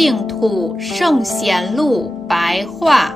净土圣贤录白话，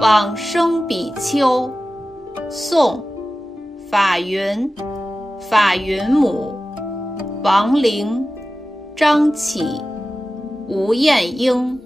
往生比丘，宋，法云，法云母，王陵，张启，吴彦英，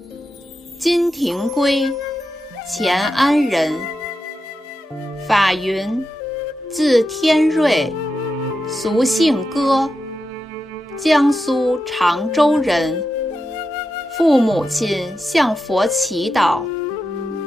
金庭圭，乾安人。法云，字天瑞，俗姓歌，江苏常州人。父母亲向佛祈祷，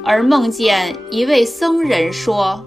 而梦见一位僧人说：“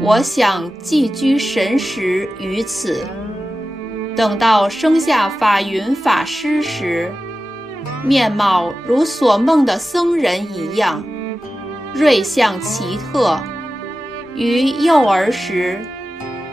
我想寄居神识于此。”等到生下法云法师时，面貌如所梦的僧人一样，瑞相奇特。于幼儿时，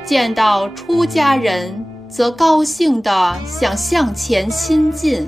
见到出家人，则高兴地想向前亲近。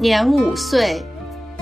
年五岁，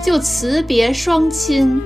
就辞别双亲，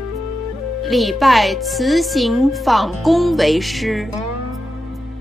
礼拜辞行访公为师。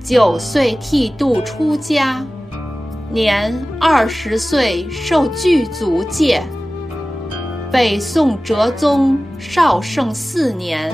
九岁剃度出家，年二十岁受具足戒。北宋哲宗绍圣四年。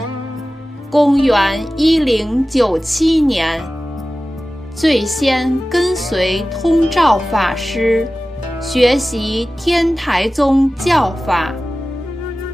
公元一零九七年，最先跟随通照法师学习天台宗教法。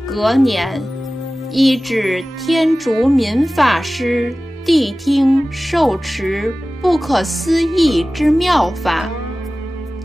隔年，依止天竺民法师谛听受持不可思议之妙法，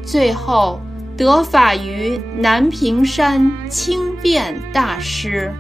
最后得法于南屏山清辩大师。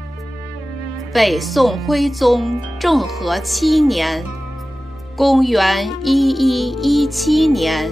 北宋徽宗政和七年，公元一一一七年，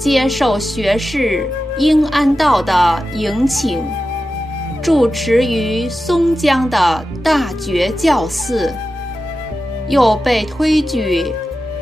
接受学士应安道的迎请，住持于松江的大觉教寺，又被推举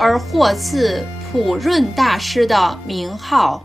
而获赐普润大师的名号，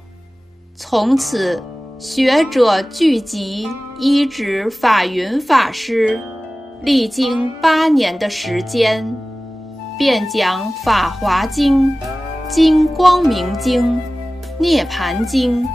从此学者聚集，依止法云法师。历经八年的时间，便讲《法华经》《金光明经》《涅盘经》《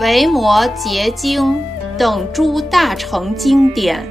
维摩诘经》等诸大乘经典。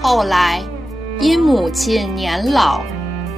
后来，因母亲年老，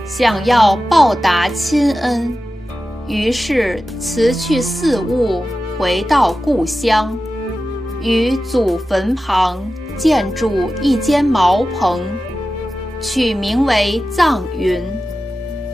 想要报答亲恩，于是辞去寺务，回到故乡，于祖坟旁。建筑一间茅棚，取名为藏云。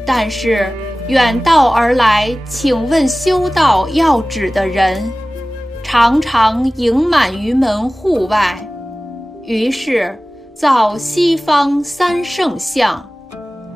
但是远道而来请问修道要旨的人，常常盈满于门户外。于是造西方三圣像，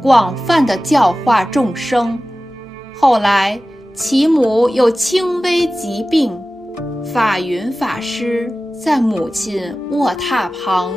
广泛的教化众生。后来其母有轻微疾病，法云法师。在母亲卧榻旁，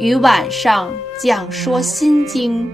于晚上讲说心经，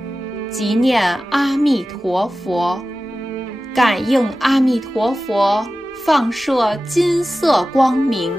即念阿弥陀佛，感应阿弥陀佛放射金色光明。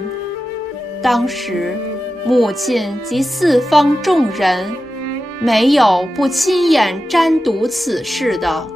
当时母亲及四方众人，没有不亲眼瞻睹此事的。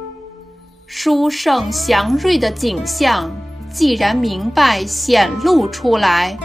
殊胜祥瑞的景象，既然明白显露出来。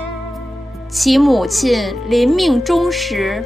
其母亲临命终时，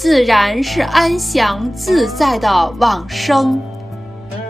自然是安详自在的往生。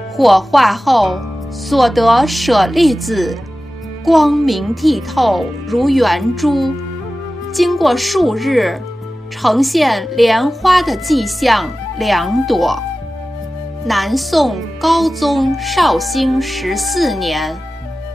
火化后所得舍利子，光明剔透如圆珠，经过数日，呈现莲花的迹象两朵。南宋高宗绍兴十四年，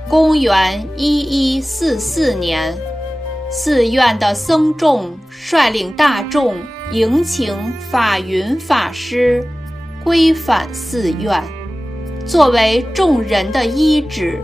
公元一一四四年。寺院的僧众率领大众迎请法云法师归返寺院，作为众人的依止。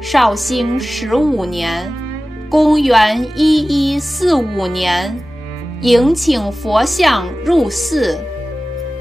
绍兴十五年，公元一一四五年，迎请佛像入寺，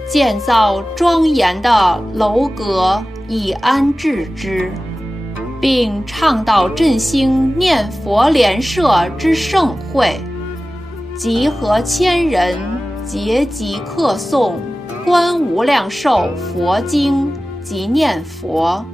建造庄严的楼阁以安置之。并倡导振兴念佛联社之盛会，集合千人结集课诵《观无量寿佛经》及念佛，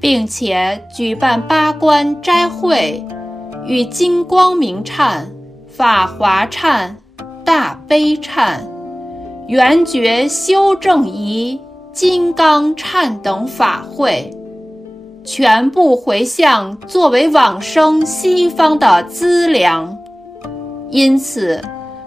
并且举办八关斋会与金光明忏、法华忏、大悲忏、圆觉修正仪、金刚忏等法会，全部回向作为往生西方的资粮。因此，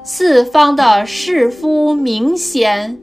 四方的士夫名贤，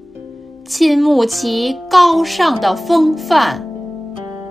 亲慕其高尚的风范。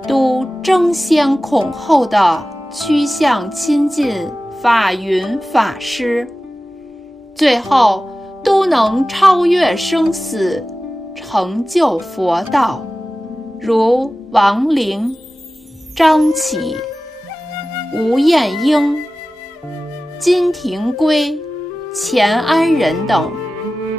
都争先恐后的趋向亲近法云法师，最后都能超越生死，成就佛道，如王灵、张起、吴彦英、金庭圭、钱安仁等，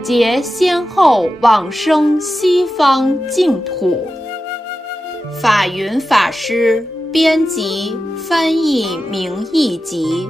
皆先后往生西方净土。法云法师编辑翻译《名义集》，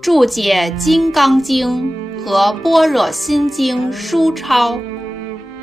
注解《金刚经》和《般若心经》书抄，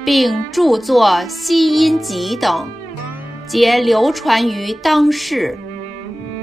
并著作《西音集》等，皆流传于当世。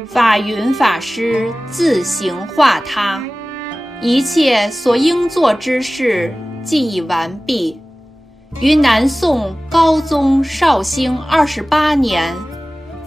法云法师自行化他，一切所应做之事既已完毕。于南宋高宗绍兴二十八年，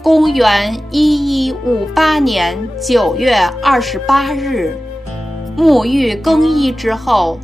公元一一五八年九月二十八日，沐浴更衣之后，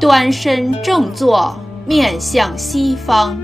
端身正坐，面向西方，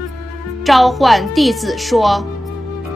召唤弟子说：“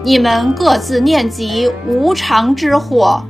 你们各自念及无常之火，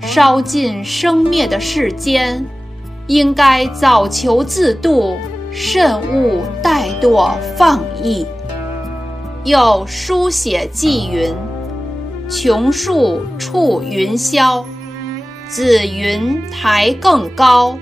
烧尽生灭的世间，应该早求自度。”慎勿怠惰放逸。又书写寄云：“琼树触云霄，紫云台更高。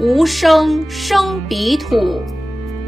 无声生彼土，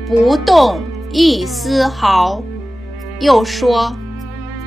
不动一丝毫。”又说：“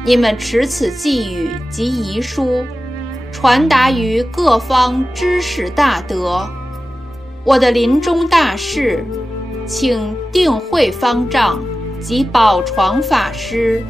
你们持此寄语及遗书，传达于各方知识大德。我的临终大事。”请定慧方丈及宝床法师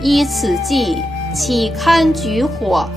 依此计起堪举火，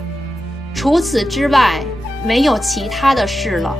除此之外没有其他的事了。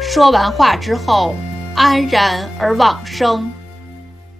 说完话之后，安然而往生。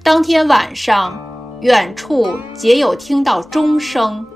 当天晚上，远处皆有听到钟声，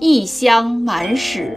异香满室。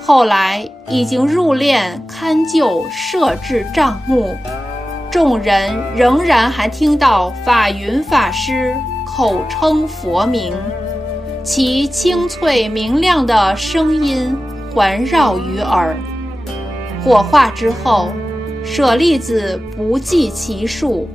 后来已经入殓堪就设置帐幕。众人仍然还听到法云法师口称佛名，其清脆明亮的声音环绕于耳。火化之后，舍利子不计其数，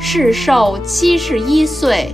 世寿七十一岁，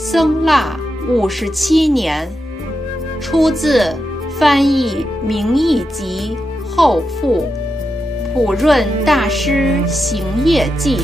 僧腊五十七年。出自翻译《名义集》后附。普润大师行业记。